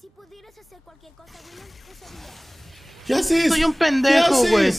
Si pudieras hacer cualquier cosa, William, ¿qué sería? ¿Qué haces? Soy un pendejo, güey.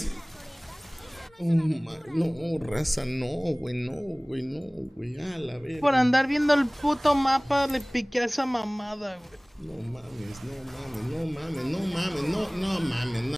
Oh, no, raza, no, güey, no, güey, no, güey, a la verga. Por andar viendo el puto mapa le piqué a esa mamada, güey. No mames, no mames, no mames, no mames, no, no mames, no.